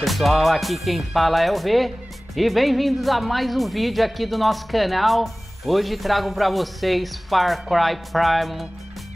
Pessoal, aqui quem fala é o V e bem-vindos a mais um vídeo aqui do nosso canal. Hoje trago para vocês Far Cry Primal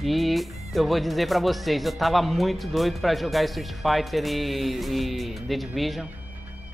e eu vou dizer para vocês, eu tava muito doido para jogar Street Fighter e, e The Division,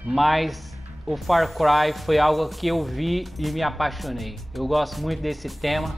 mas o Far Cry foi algo que eu vi e me apaixonei. Eu gosto muito desse tema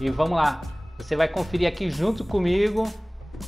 e vamos lá. Você vai conferir aqui junto comigo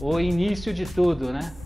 o início de tudo, né?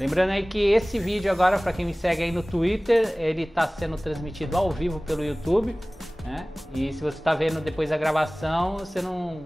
Lembrando aí que esse vídeo agora, para quem me segue aí no Twitter, ele está sendo transmitido ao vivo pelo YouTube, né? E se você está vendo depois da gravação, você não...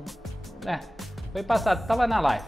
É, foi passado, estava na live.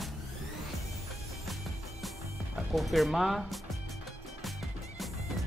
Vai confirmar.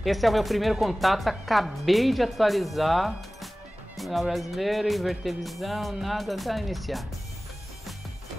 Esse é o meu primeiro contato, acabei de atualizar. Não brasileiro, inverter visão, nada, tá iniciar.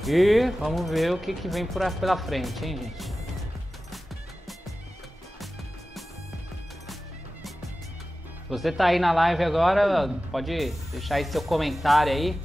E vamos ver o que, que vem por, pela frente, hein, gente? Você tá aí na live agora, pode deixar aí seu comentário aí.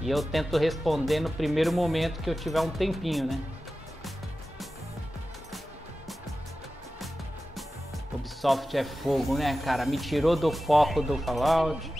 E eu tento responder no primeiro momento que eu tiver um tempinho, né? Ubisoft é fogo, né, cara? Me tirou do foco do Fallout.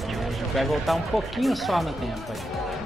A gente vai voltar um pouquinho só no tempo aí.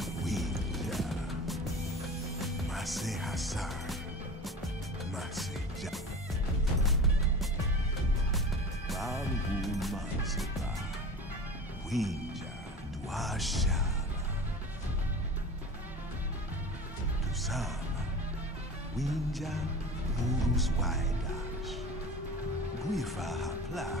Huifa Plaha.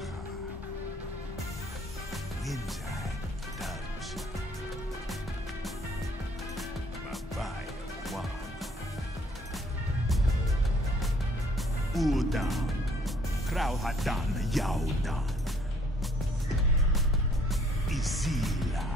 Ninja Dungeon. Mabaya Kwana. Udan. Krauhadan Yaudan. Isila.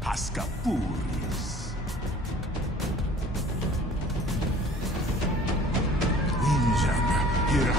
Haskapuri.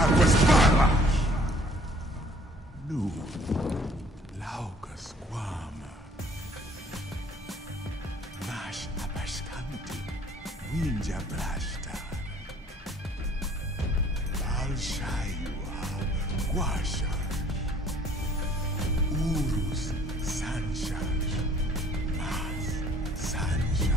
I was fired.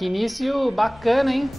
Que início bacana, hein?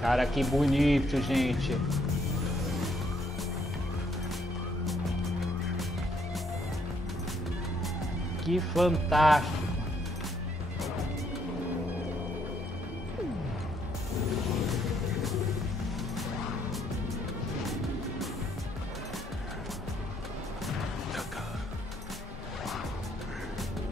Cara, que bonito, gente. Que fantástico.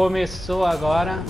Começou agora.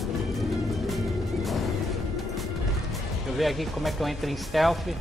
Deixa eu ver aqui como é que eu entro em stealth.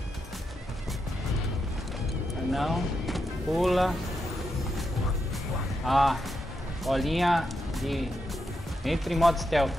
Não. Pula. Ah. Bolinha de. Entra em modo stealth.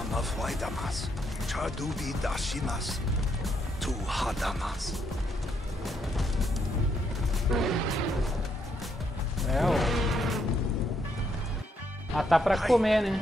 Amafwaidamas. Chadubi dashimas. Tu hadamas. Tá pra comer, né?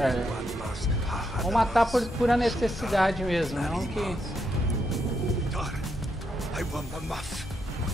É. Vou matar por pura necessidade mesmo, não que. Dar. I want the muff.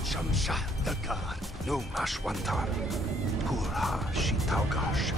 Shamsha Dakar. No mashwantar. Purha shitaugash.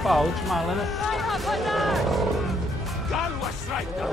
Opa, a última lana. Striker.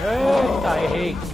Eita, errei.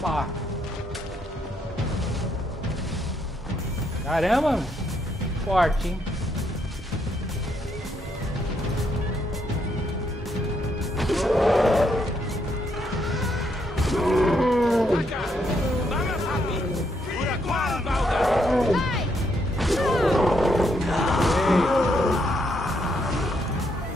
Opa. Caramba, forte, hein?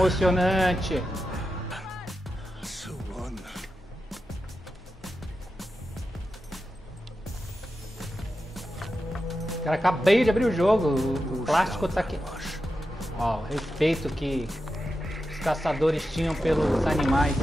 Emocionante. Cara, acabei de abrir o jogo. O, o plástico tá aqui. Ó, o respeito que os caçadores tinham pelos animais.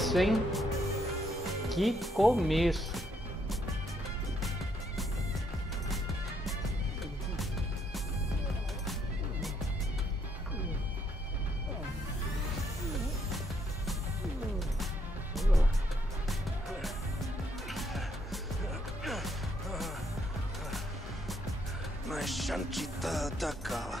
Shanchita Dakar.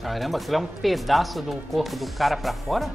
Caramba, aquilo é um pedaço do corpo do cara pra fora?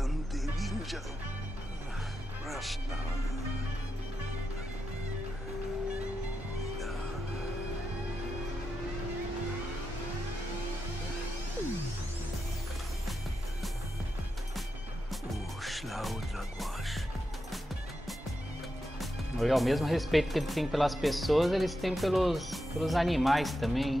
Mesmo respeito que ele tem pelas pessoas, eles têm pelos, pelos animais também.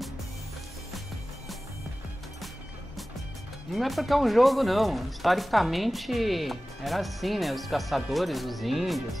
Não é porque é um jogo não. Historicamente era assim, né? Os caçadores, os índios.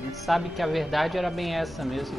A gente sabe que a verdade era bem essa mesmo.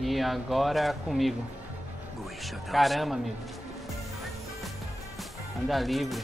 E agora comigo. Caramba, amigo. Anda livre.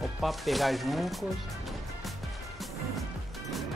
Opa, pegar juncos.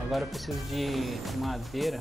Agora eu preciso de madeira.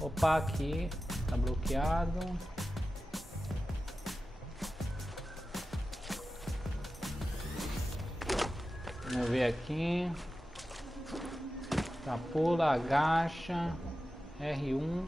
Opa, aqui. Tá bloqueado. Vamos ver aqui. Tá, pula, agacha. R1.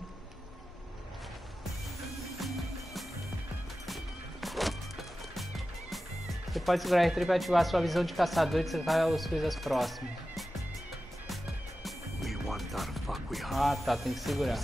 Pode segurar R3 para ativar sua visão de caçador e cercar as coisas próximas. Ah, tá, tem que segurar.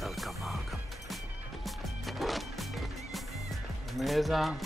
Beleza.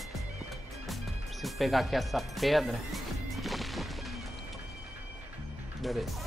Preciso pegar aqui essa pedra. Beleza.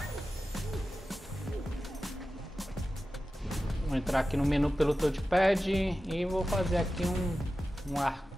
Vou entrar aqui no menu pelo touchpad e vou fazer aqui um, um arco.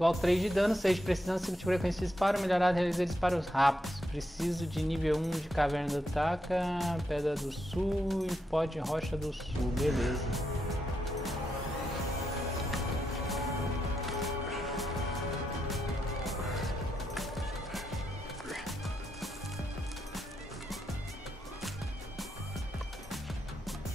Igual 3 de dano, 6 precisando se frequência de disparo, melhorar realizar disparos rápidos. Preciso de nível 1 de caverna do Taka, pedra do sul e pó de rocha do sul. Beleza.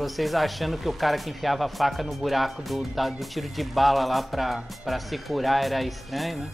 Vocês achando que o cara que enfiava a faca no buraco do, da- do tiro de bala lá pra, pra se curar era estranho, né?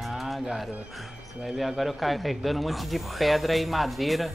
Ah, garoto. Você vai ver agora eu carregando um monte de pedra e madeira,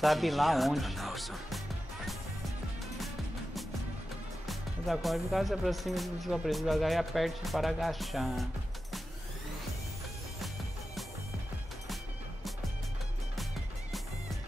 sabe lá onde. Usa com eficácia, se aproxime do seu preso devagar e aperte para agachar.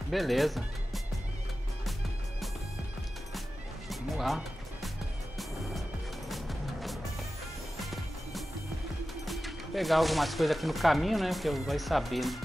Beleza. Vamos lá. Pegar algumas coisas aqui no caminho, né? Que eu vai saber. Né?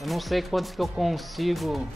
Eu não sei quanto que eu consigo.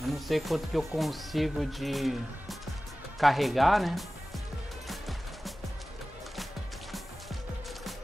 Eu não sei quanto que eu consigo de carregar, né?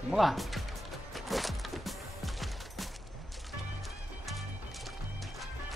Vamos lá.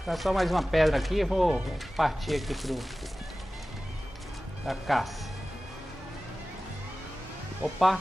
Tá só mais uma pedra aqui, vou partir aqui pro da caça. Opa,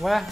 Ué?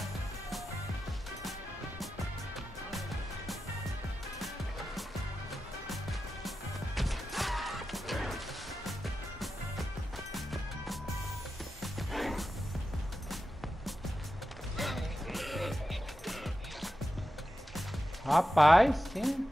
Rapaz, sim.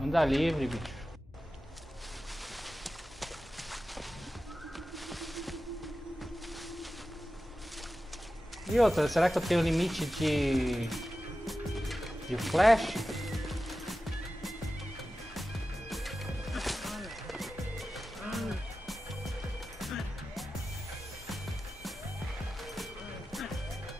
Anda livre, bicho. E outra, será que eu tenho limite de. de flash?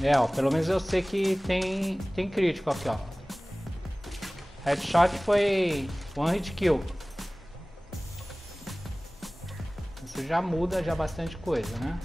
É, ó, pelo menos eu sei que tem, tem crítico aqui, ó. Headshot foi one hit kill. Isso já muda já bastante coisa, né?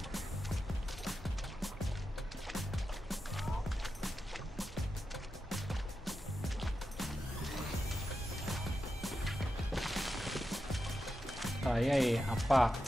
Tá, e aí, rapaz?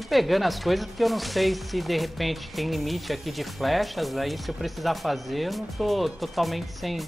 Tô pegando as coisas porque eu não sei se de repente tem limite aqui de flechas, aí se eu precisar fazer eu não tô totalmente sem,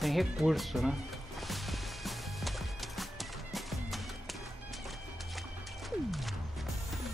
sem recurso, né?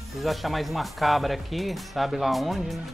Preciso achar mais uma cabra aqui, sabe lá onde, né?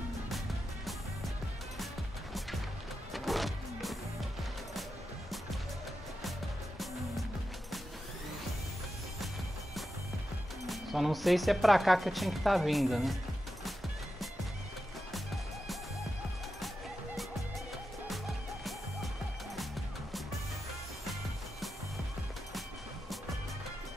Não sei se é pra cá que eu tinha que estar tá vindo, né?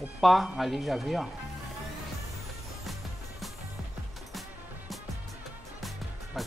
Opa, ali já vi, ó.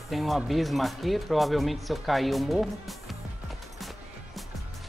Tem um abismo aqui, provavelmente se eu cair eu morro.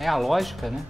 É a lógica, né?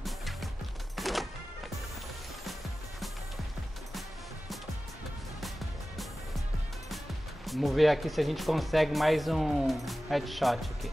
Vamos ver aqui se a gente consegue mais um headshot aqui.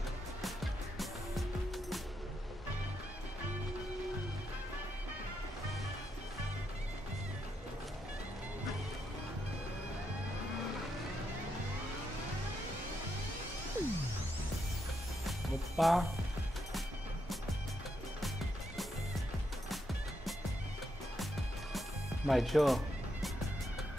Joe.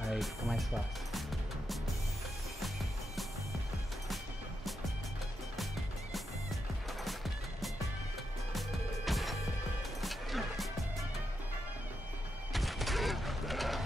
Aí fica mais fácil.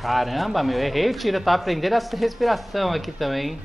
Caramba, meu, errei o tiro, tava aprendendo essa respiração aqui também.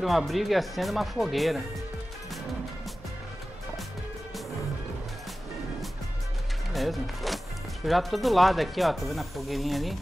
Encontre um abrigo e acenda uma fogueira. Beleza. Acho que já tô do lado aqui, ó. Tô vendo a fogueirinha ali.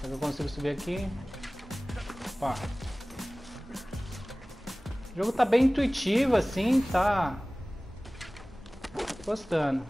Será que eu consigo subir aqui? Opa. O jogo tá bem intuitivo assim, tá gostando.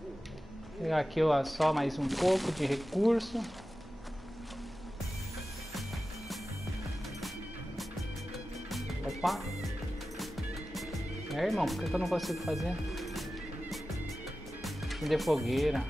Vou pegar aqui ó, só mais um pouco de recurso. Opa! É, irmão, por que eu não consigo fazer? Acender fogueira.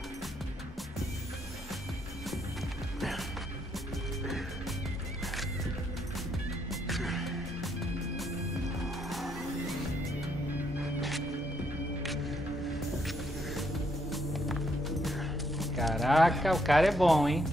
Caraca, o cara é bom, hein?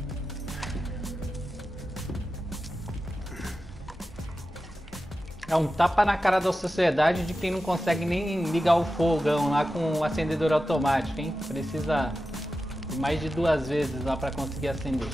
É um tapa na cara da sociedade de quem não consegue nem ligar o fogão lá com o acendedor automático, hein? Precisa mais de duas vezes lá para conseguir acender.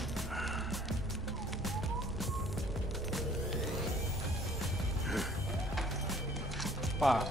Opa.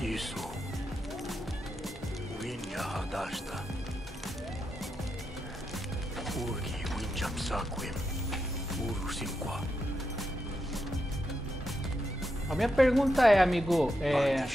Isso. Minha pergunta é, amigo, é,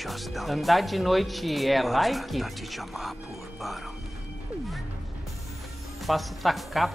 andar de noite é like? Faço tacap.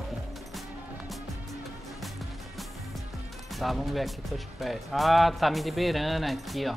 Tá, vamos ver aqui, tô de pé. Ah, tá me liberando aqui, ó.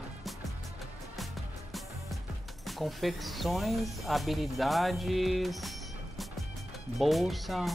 Confecções, habilidades, bolsa,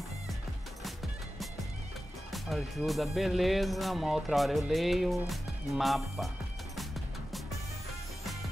ajuda, beleza. Uma outra hora eu leio mapa.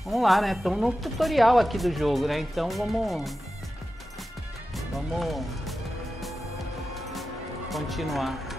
Vamos lá, né? Estamos no tutorial aqui do jogo, né? Então vamos... Vamos... Continuar.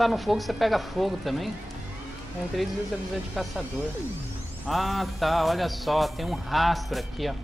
Encostar no fogo, você pega fogo também. Tem três vezes a visão de caçador. Ah, tá. Olha só. Tem um rastro aqui, ó.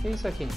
Que é isso aqui?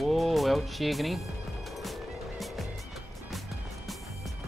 Uou, é o tigre, hein?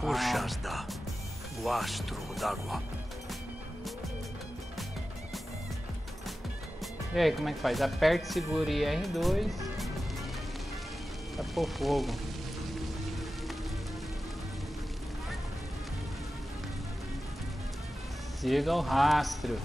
Urshasda, Guastro d'água. E aí, como é que faz? Aperte, segure R2 pra pôr fogo. Siga o rastro.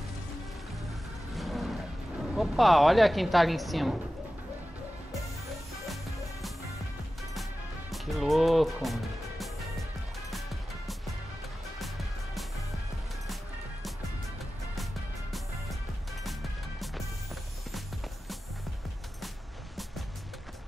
Opa, olha quem tá ali em cima. Que louco, mano.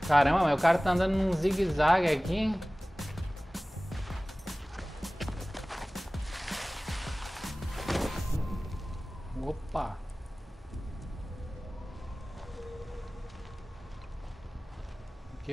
Caramba, o cara tá andando num zigue-zague aqui.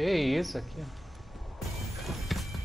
Que isso aqui?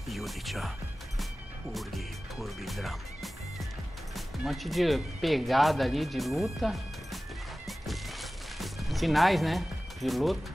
Judica, Urgi Purbidram. Um monte de pegada ali de luta. Sinais, né? De luta.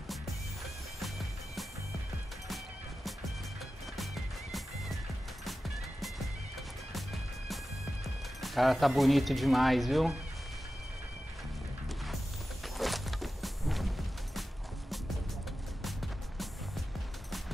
Cara, tá bonito demais, viu?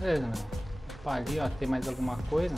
Beleza, meu. Opa, ali, ó, tem mais alguma coisa?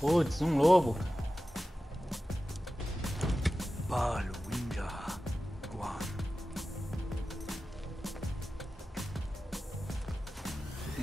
Putz, um lobo.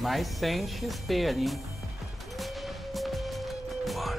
Mais 100 XP ali. Wal.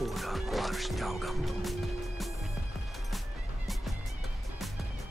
Ura Quarstaugam.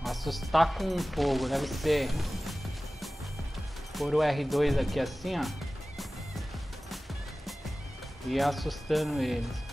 Assustar com fogo, deve ser por o R2 aqui assim, ó. E assustando eles.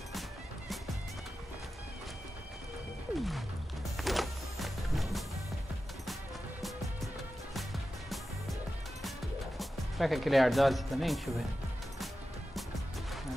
Será que aquele é ardose também? Deixa eu ver.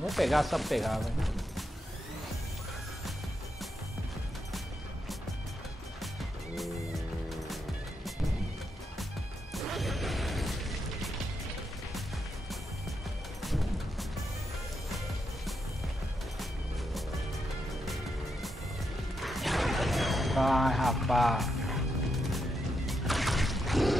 Vou pegar só pegar, velho.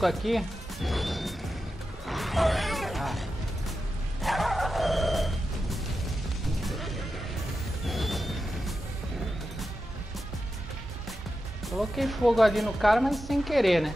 Belisco aqui. Ah. Coloquei fogo ali no cara, mas sem querer, né?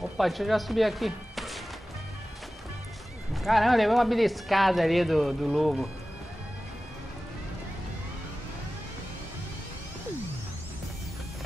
Opa, deixa eu já subir aqui. Caramba, levei uma beliscada ali do, do lobo.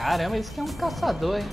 Caramba, isso que é um caçador, hein?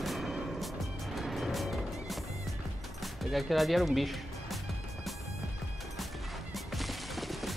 Pegar aquilo ali era um bicho.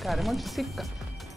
Caramba, onde se...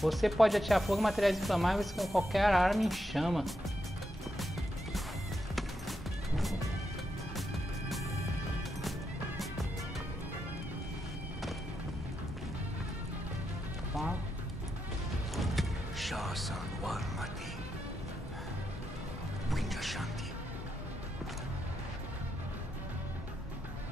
Você pode atirar fogo materiais inflamáveis com qualquer arma em chama.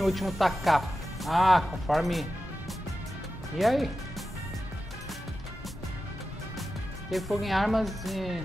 O último tacar? Ah, conforme. E aí? Tem fogo em armas e.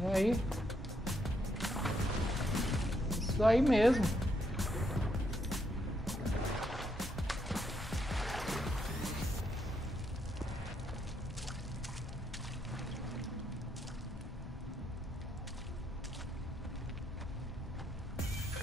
E aí? Isso aí mesmo.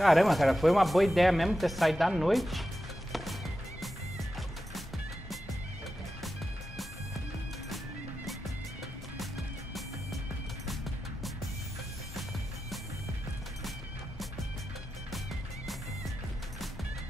Caramba, cara, foi uma boa ideia mesmo ter saído da noite.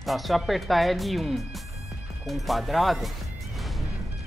Tá, se eu apertar L1 com um quadrado,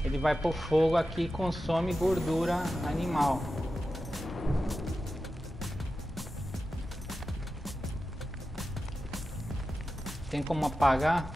ele vai pro fogo aqui e consome gordura animal. Tem como apagar?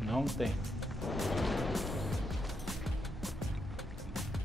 Não tem.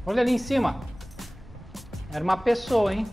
Olha ali em cima. Era uma pessoa, hein?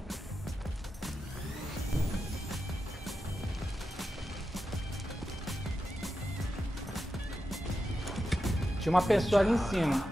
Tinha uma pessoa ali em cima.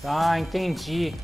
Tá, entendi.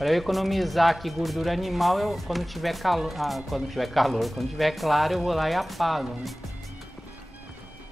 Para eu economizar aqui gordura animal, eu quando tiver calor, ah, quando tiver calor, quando tiver claro, eu vou lá e apago, né?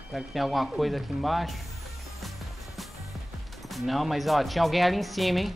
Será que tem alguma coisa aqui embaixo? Não, mas ó, tinha alguém ali em cima, hein?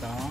Tá.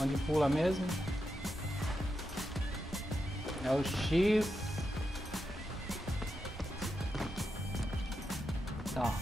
Onde pula mesmo? É o X. Tá.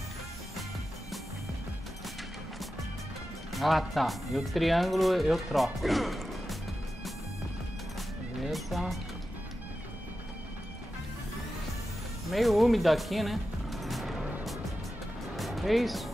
Ah, tá. E o triângulo eu troco. Beleza. Meio úmido aqui, né? Que isso?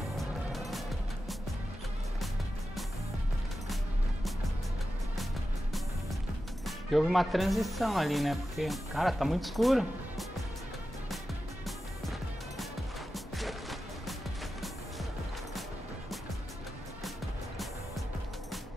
Acho que houve uma transição ali, né? Porque, cara, tá muito escuro.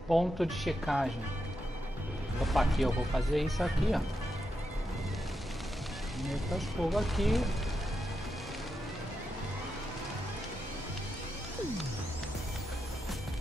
Ponto de checagem. Opa, aqui eu vou fazer isso aqui, ó. Meto fogo aqui.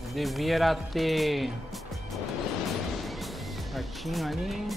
Eu devia ter certinho ali.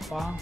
Opa.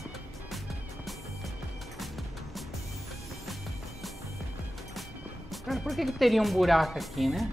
Cara, por que, que teria um buraco aqui, né?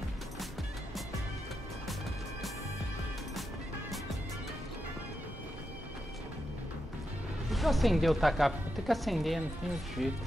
Acender o tacar. Vou ter que acender, não tem jeito.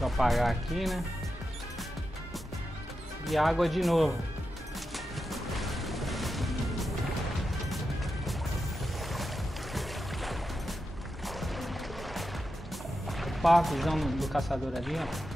Eu apagar aqui, né? E água de novo. Opa, visão do caçador ali, ó.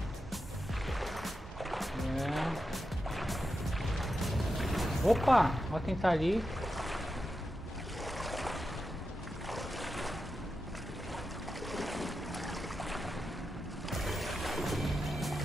Opa, olha quem tá ali.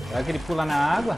Será que ele pula na água?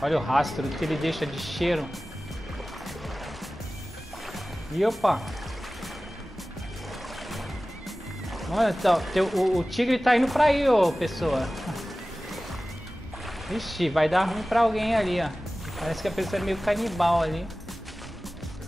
Olha o rastro que ele deixa de cheiro. E opa! Olha, tá, o, o, tigre tá indo pra aí, ô pessoa. Ixi, vai dar ruim pra alguém ali, ó. Parece que a pessoa é meio canibal ali.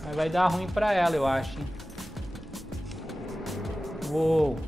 Mas vai dar ruim pra ela, eu acho. Hein? Uou.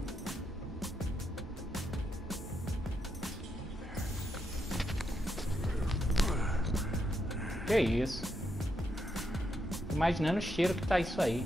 Que isso? Imaginando o cheiro que tá isso aí.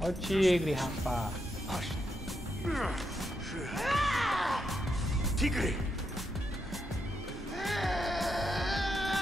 Olha o tigre, rapaz. Tigre!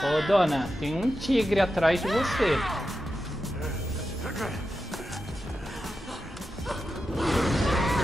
Ô, dona, tem um tigre atrás de você.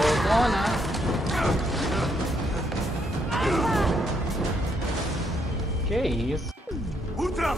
Ô, dona. Que isso? Ultra!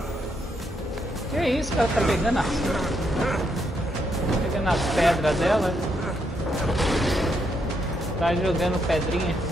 Que isso, cara? Tá pegando as... Pegando as pedras dela. Tá jogando pedrinha.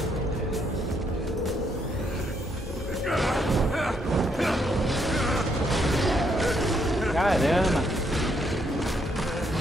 Caramba!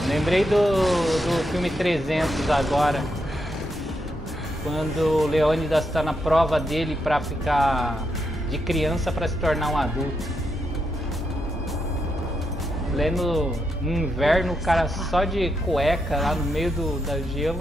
Lembrei do, do filme 300 agora. Quando o Leônidas está na prova dele para ficar de criança para se tornar um adulto. Pleno inverno, o cara só de cueca lá no meio do da gelo.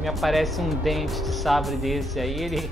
Me aparece um dente de sabre desse aí, ele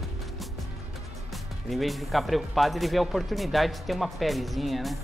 em vez de ficar preocupado, ele vê a oportunidade de ter uma pelezinha, né?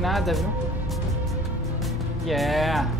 Nada, viu? Yeah.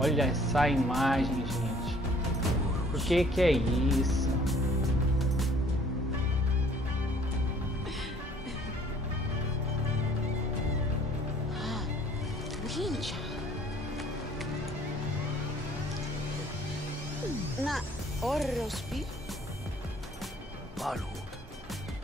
Olha essa imagem, gente. Por que que é isso? Na Orrospi? Malu,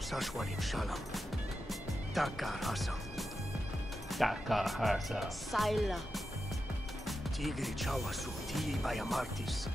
Sashwalim Shalom. Takar Hassan. Takahasa. Saila. Tigri Chawasu, Tili Bayamartis.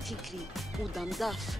Tikri. Udam Daf.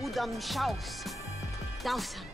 Udam Shaus. Dausan.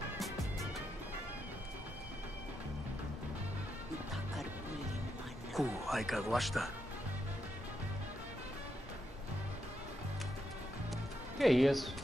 Takar Uliman. Ku Aika Wasta. Que isso?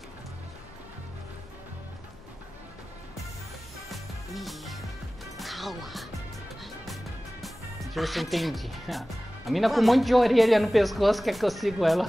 Deixa eu ver se eu entendi. A mina com um monte de orelha no pescoço quer que eu sigo ela.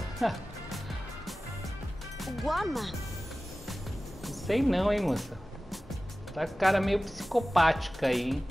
Guama. Não sei não, hein, moça. Tá com cara meio psicopática aí, hein?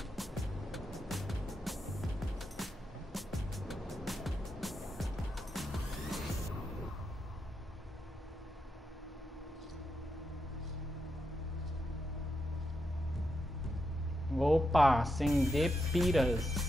Opa, acender piras.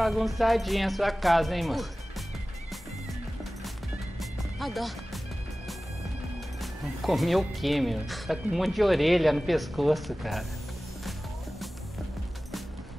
Bagunçadinha a sua casa, hein, moça? Ada. Comeu o quê, meu? Tá com um monte de orelha no pescoço, cara.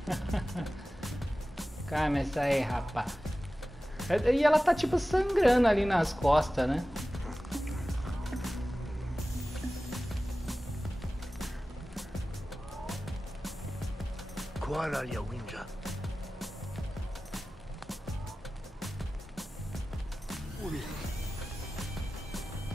Calma essa aí, rapaz. E ela tá tipo sangrando ali nas costas, né? Kuala Yawinja. Ul.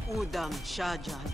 Udam Shajan.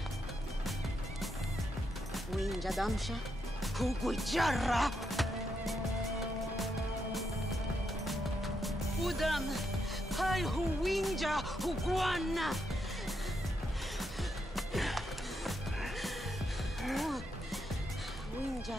Winjadamsha. Kukujarra. Udam. Hai huwinja huguana. Winja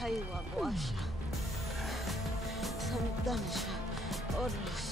hai wabwasha. Samdamsha. Oros.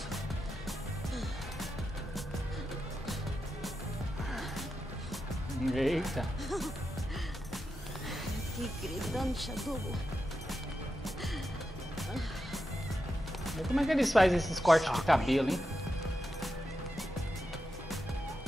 Eita. E como é que eles fazem esses cortes de cabelo, hein?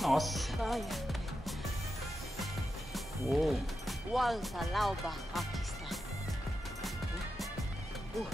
Nossa. Uou. Walta Lauba Akista. Uh,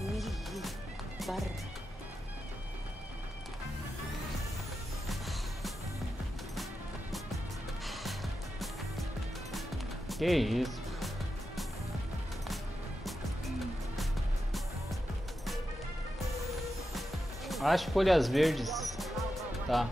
Mili Que isso. As folhas verdes. Tá.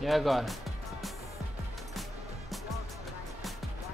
E agora?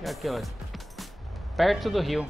E aquilo ali? Perto do rio.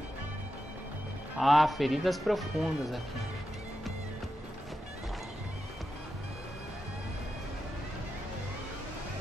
Ah, feridas profundas aqui.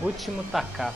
Último tacar.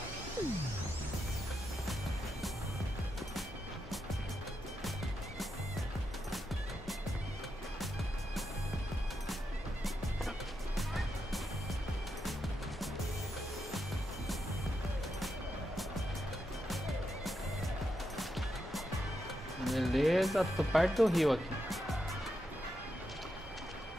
Tô perto do rio aqui.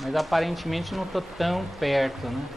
Mas aparentemente não tô tão perto, né?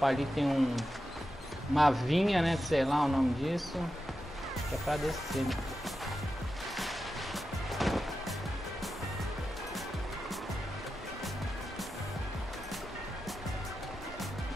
Ali tem um uma vinha, né? Sei lá o nome disso. Que é pra descer. né?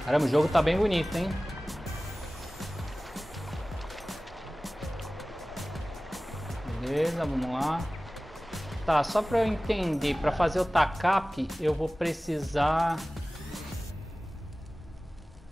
Caramba, o jogo tá bem bonito, hein? Beleza, vamos lá. Tá, só para eu entender, para fazer o TACAP, eu vou precisar...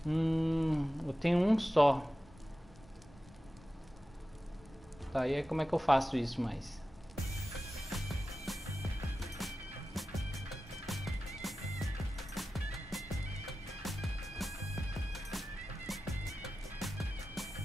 Hum, eu tenho um só. Tá, e aí como é que eu faço isso mais?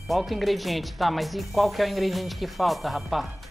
Falta é ingrediente, tá, mas e qual que é o ingrediente que falta, rapaz?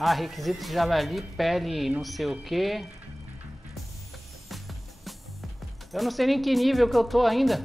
Ah, requisitos javali, pele não sei o que. Eu não sei nem que nível que eu tô ainda.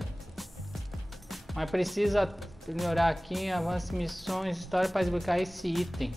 Mas precisa melhorar aqui, avance missões, história para desbloquear esse item.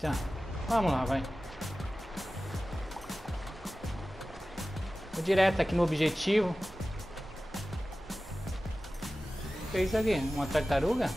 Tá, vamos lá, vai. Vou direto aqui no objetivo. O que é isso aqui? Uma tartaruga?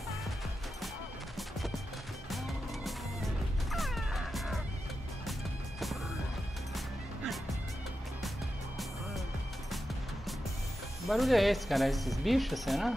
Barulho é esse, cara? Esses bichos, será?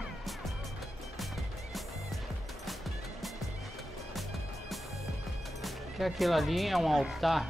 Que aquilo ali é um altar.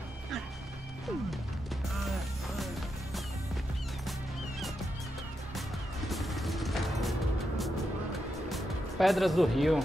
Pedras do Rio.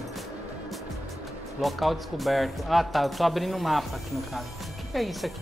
Local descoberto. Ah tá, eu tô abrindo o mapa aqui no caso. O que é isso aqui?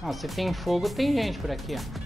Não, se tem fogo, tem gente por aqui, ó.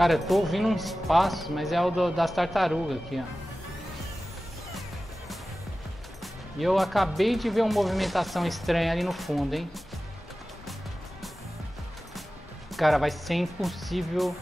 Cara, eu tô ouvindo uns passos, mas é o do, das tartarugas aqui, ó. E eu acabei de ver uma movimentação estranha ali no fundo, hein? Cara, vai ser impossível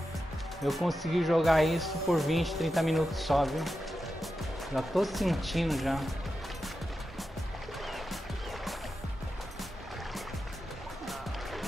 eu conseguir jogar isso por 20, 30 minutos só, viu? Já tô sentindo já.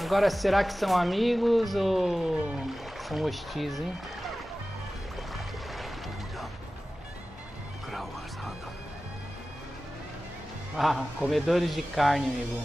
Agora, será que são amigos ou são hostis, hein? Ah, comedores de carne, amigo.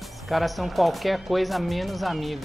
Os caras são qualquer coisa menos amigo.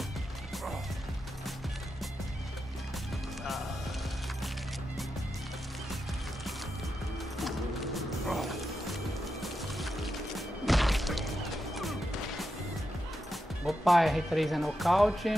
Opa, R3 é nocaute.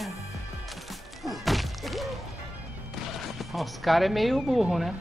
Os caras é meio burro, né?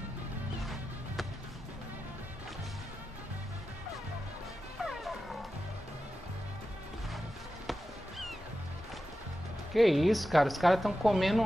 Que isso, cara? Os caras estão comendo...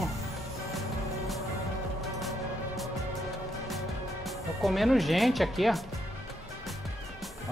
Estão comendo gente aqui, ó.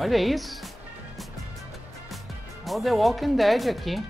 Olha isso. Olha o The Walking Dead aqui.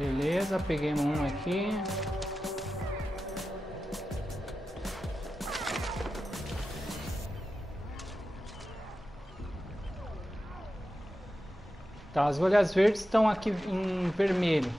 Beleza, peguei um aqui. Tá, as folhas verdes estão aqui em vermelho.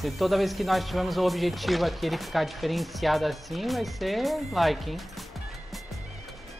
Se toda vez que nós tivermos o objetivo aqui ele ficar diferenciado assim, vai ser like, hein?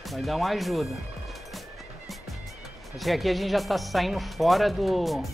Vai dar uma ajuda. Acho que aqui a gente já tá saindo fora do...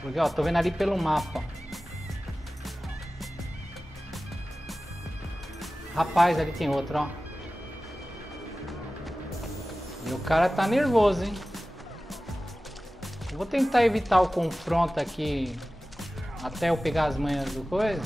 Porque, ó, tô vendo ali pelo mapa. Rapaz, ali tem outro, ó. E o cara tá nervoso, hein? Vou tentar evitar o confronto aqui até eu pegar as manhas do coisa,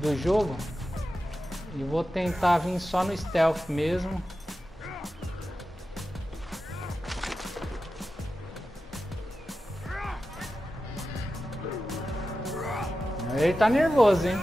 do jogo. E vou tentar vir só no stealth mesmo. Ele tá nervoso, hein?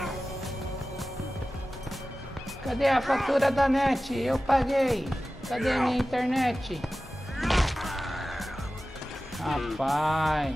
Cadê a fatura da net? Eu paguei. Cadê a minha internet? Rapaz.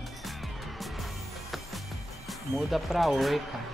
Muda pra oi, cara.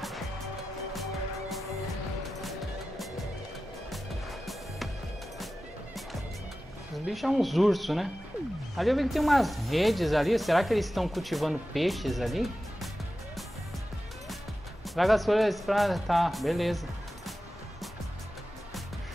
Os bichos são uns ursos, né? Ali eu vi que tem umas redes ali. Será que eles estão cultivando peixes ali? Traga as folhas pra... Tá, beleza.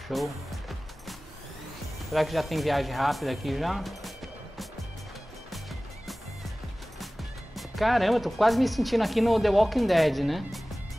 Show. Será que já tem viagem rápida aqui já? Caramba, tô quase me sentindo aqui no The Walking Dead, né?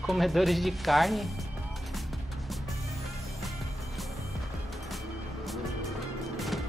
Comedores de carne.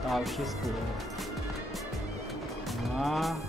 Tá, o X escuro. Vamos lá.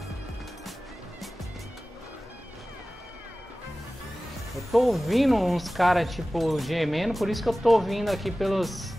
Tô ouvindo uns caras tipo gemendo, por isso que eu tô ouvindo aqui pelos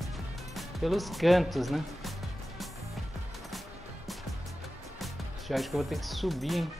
pelos cantos, né? Acho que eu vou ter que subir, hein?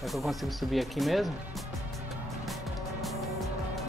Será que eu consigo subir aqui mesmo?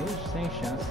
Ixi, sem chance.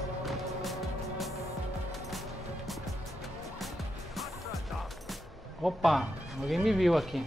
Opa, alguém me viu aqui.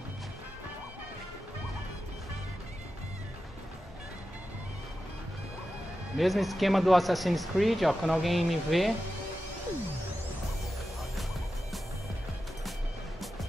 Mesmo esquema do Assassin's Creed, ó, quando alguém me vê.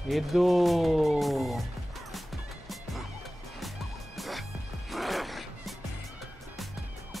E do...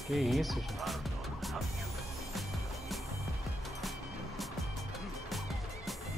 Que isso, gente.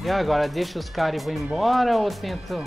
E agora, deixa os caras e vou embora ou tento...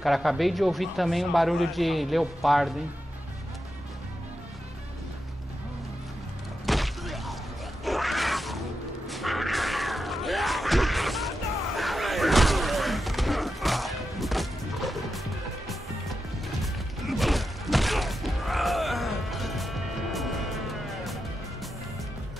Cara, acabei de ouvir também um barulho de leopardo, hein?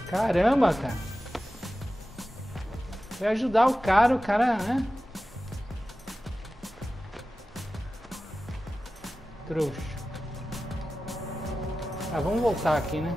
Caramba, cara. Foi ajudar o cara, o cara, né? Trouxa. Ah, vamos voltar aqui, né?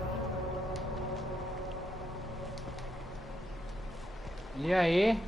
E aí?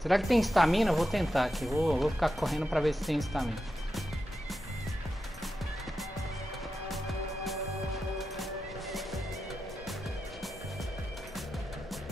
Será que tem estamina? Vou tentar aqui. Vou, vou ficar correndo pra ver se tem estamina.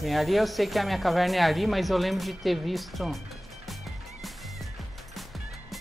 Bem, ali eu sei que a minha caverna é ali, mas eu lembro de ter visto...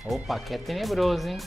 Opa, aqui é tenebroso, hein?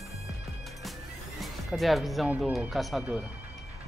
Cadê a visão do caçador?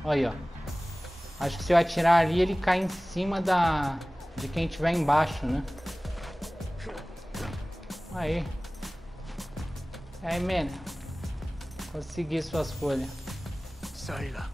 Olha aí, ó. Acho que se eu atirar ali, ele cai em cima da... de quem estiver embaixo, né? Aí. Aí, man. Consegui suas folhas. Saila. Ti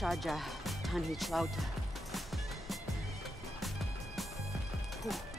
Shaja Tani Chlauta.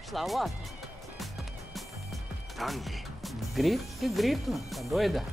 Chlauata. Tanyi. Grito, que grito, tá doida?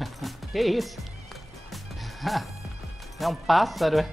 que isso? é um pássaro, é?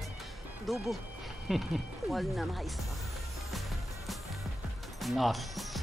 Dubu. Maisa. Nossa.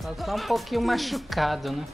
Tá só um pouquinho machucado, né?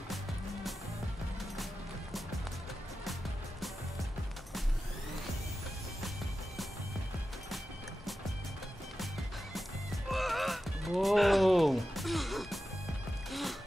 Uou!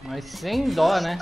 Mas sem dó, né?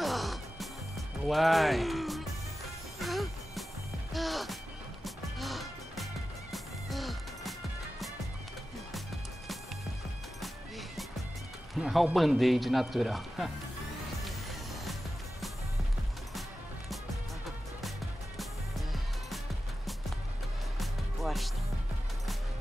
Uai! Olha o band-aid natural.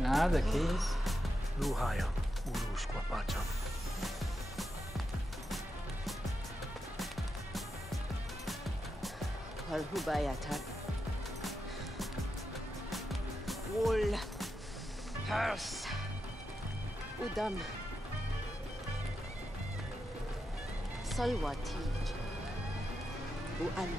Nada, que isso.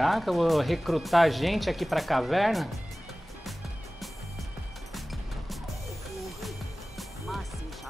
Será que eu vou recrutar gente aqui pra caverna?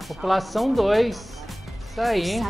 População 2. Isso aí.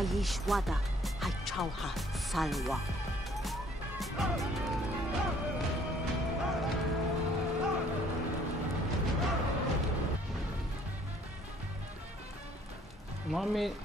Nome.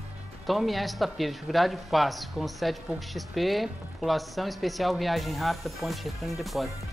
Tome esta pilha. Dificuldade fácil. Concede pouco XP. População especial. Viagem rápida. Ponte de retorno e depósito.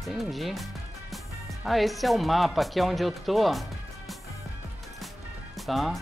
Entendi. Ah, esse é o mapa. Aqui é onde eu tô. Tá.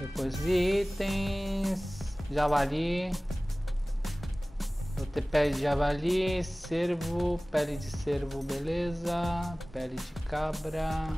Depois itens, javali. Vou ter pele de javali, cervo, pele de cervo, beleza. Pele de cabra.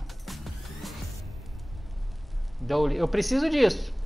Eu preciso disso.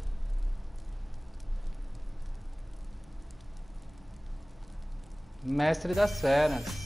Mestre das feras.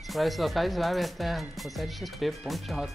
Explorar esses locais vai até você de XP, ponto de rota.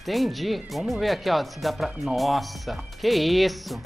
Entendi. Vamos ver aqui, ó, se dá pra... Nossa, que isso?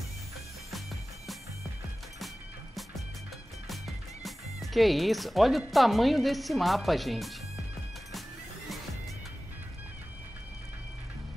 Que isso? Olha o tamanho desse mapa, gente.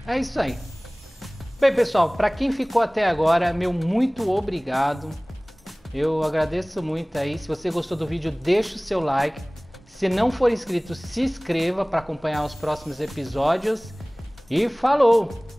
É isso aí. Bem, pessoal, para quem ficou até agora, meu muito obrigado. Eu agradeço muito aí. Se você gostou do vídeo, deixa o seu like. Se não for inscrito, se inscreva para acompanhar os próximos episódios. E falou!